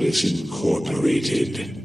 Goddess Incorporated.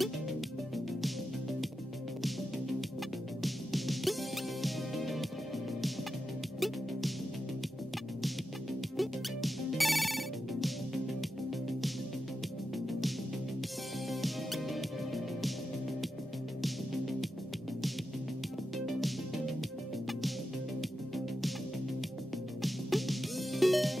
Bye.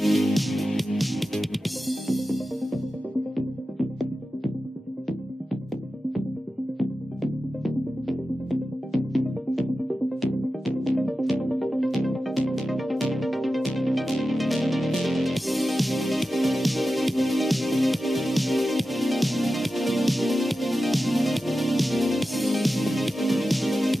Thank